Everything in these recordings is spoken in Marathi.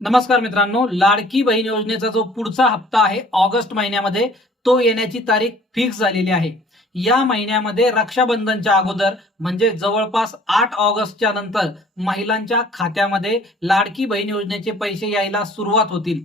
नमस्कार मित्रांनो लाडकी बहीण योजनेचा जो पुढचा हप्ता आहे ऑगस्ट महिन्यामध्ये तो येण्याची तारीख फिक्स झालेली आहे. या महिन्यामध्ये रक्षाबंधनच्या अगोदर म्हणजे जवळपास आठ ऑगस्टच्या नंतर महिलांच्या खात्यामध्ये लाडकी बहीण योजनेचे पैसे यायला सुरुवात होतील.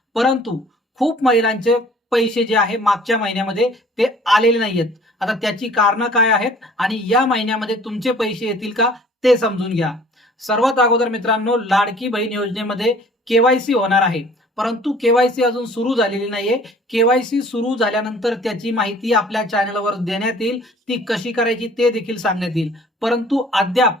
परंतु खूप महिलांचे पैसे जे आहे मागच्या महिन्यामध्ये ते आलेले नाहीयेत. आता त्याची कारणं काय आहेत आणि या महिन्यामध्ये तुमचे पैसे येतील का ते समजून घ्या. सर्वात अगोदर मित्रांनो लाडकी बहीण योजनेमध्ये केवायसी होणार आहे. परंतु केवायसी अजून सुरू झालेली नाहीये. केवायसी सुरू झाल्यानंतर त्याची माहिती आपल्या चॅनलवर देण्यात येईल. ती कशी करायची ते देखील सांगण्यात येईल. परंतु अद्याप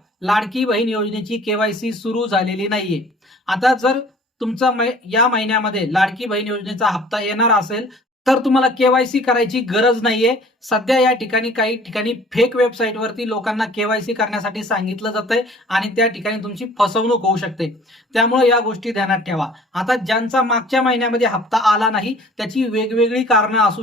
लाडकी बहीण योजनेची केवायसी सुरू झालेली नाहीये. आता जर तुमचा या महिन्यामध्ये लाडकी बहीण योजनेचा हप्ता येणार असेल तर तुम्हाला केवायसी करायची गरज नाहीये. सध्या या ठिकाणी काही ठिकाणी फेक वेबसाईटवरती लोकांना केवायसी करण्यासाठी सांगितलं जातंय आणि त्या ठिकाणी तुमची फसवणूक होऊ शकते. त्यामुळे या गोष्टी ध्यानात ठेवा. आता ज्यांचा मागच्या महिन्यामध्ये हप्ता आला नाही त्याची वेगवेगळी कारणं असू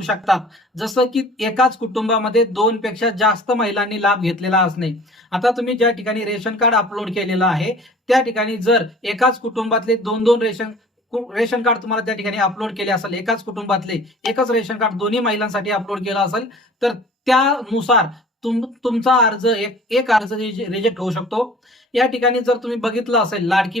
शकतात. जसं की एकाच कुटुंबामध्ये दोन पेक्षा जास्त महिलांनी लाभ घेतलेला असणे. आता तुम्ही ज्या ठिकाणी रेशन कार्ड अपलोड केलेलं आहे त्या ठिकाणी जर एकाच कुटुंबातले दोन दोन रेशन रेशन कार्ड तुम्हाला त्या ठिकाणी अपलोड केले असेल एकाच कुटुंबातले एकच रेशन कार्ड दोन्ही महिलांसाठी अपलोड केलं असेल तर त्यानुसार तुम तुमचा अर्ज एक एक अर्ज रिजेक्ट होऊ शकतो. या ठिकाणी जर तुम्ही बघितलं असेल लाडकी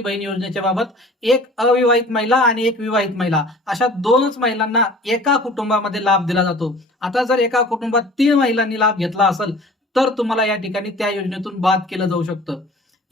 बहीण योजनेच्या बाबत एक अविवाहित महिला आणि एक विवाहित महिला अशा दोनच महिलांना एका कुटुंबामध्ये लाभ दिला जातो. आता जर एका कुटुंबात तीन महिलांनी लाभ घेतला असेल तर तुम्हाला या ठिकाणी त्या योजनेतून बाद केलं जाऊ शकतं.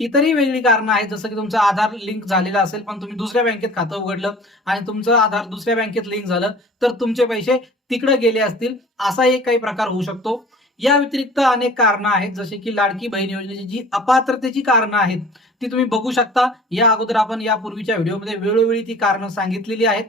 इतरही वेगळी कारणं आहेत. जसं की तुमचं आधार लिंक झालेलं असेल पण तुम्ही दुसऱ्या बँकेत खातं उघडलं आणि तुमचं आधार दुसऱ्या बँकेत लिंक झालं तर तुमचे पैसे तिकडे गेले असतील असा एक काही प्रकार होऊ शकतो. या व्यतिरिक्त अनेक कारणं आहेत. जसे की लाडकी बहीण योजनेची जी अपात्रतेची कारणं आहेत ती तुम्ही बघू शकता. या अगोदर आपण यापूर्वीच्या व्हिडिओमध्ये वेळोवेळी ती कारणं सांगितलेली आहेत.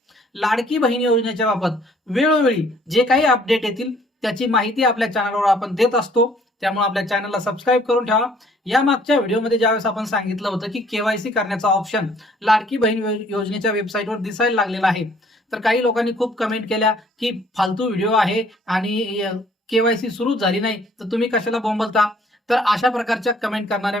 लाडकी बहीण योजनेच्या बाबत वेळोवेळी जे काही अपडेट येतील त्याची माहिती आपल्या चॅनलवर आपण देत असतो. त्यामुळे आपल्या चॅनलला सबस्क्राईब करून ठेवा. या मागच्या व्हिडिओमध्ये ज्यावेळेस आपण सांगितलं होतं की केवायसी करण्याचा ऑप्शन लाडकी बहीण योजनेच्या वेबसाईटवर दिसायला लागलेला आहे. तर काही लोकांनी खूप कमेंट केल्या की फालतू व्हिडिओ आहे आणि केवायसी सुरूच झाली नाही. तर तुम्ही कशाला बोंबलता? तर अशा प्रकारच्या कमेंट करणाऱ्या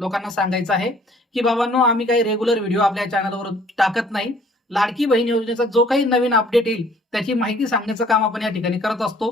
लोकांना सांगायचं आहे की बाबांनो आम्ही काही रेग्युलर व्हिडिओ आपल्या चॅनलवर टाकत नाही. लाडकी बहीण योजनेचा जो काही नवीन अपडेट येईल त्याची माहिती सांगण्याचं काम आपण या ठिकाणी करत असतो.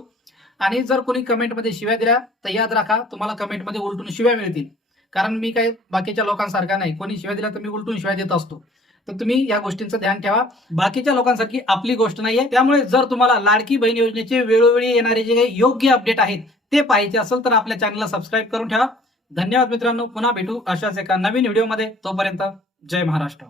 आणि जर कोणी कमेंटमध्ये शिव्या दिल्या तर याद राखा तुम्हाला कमेंटमध्ये उलटून शिव्या मिळतील. कारण मी काही बाकीच्या लोकांसारखा नाही. कोणी शिव्या दिल्या तर मी उलटून शिव्या देत असतो. तर तुम्ही या गोष्टींचं ध्यान ठेवा. बाकीच्या लोकांसारखी आपली गोष्ट नाहीये. त्यामुळे जर तुम्हाला लाडकी बहीण योजनेचे वेळोवेळी येणारे जे काही योग्य अपडेट आहेत ते पाहिजे असेल तर आपल्या चॅनलला सबस्क्राईब करून ठेवा. धन्यवाद मित्रांनो. पुन्हा भेटू अशाच एका नवीन व्हिडिओमध्ये. तोपर्यंत जय महाराष्ट्र.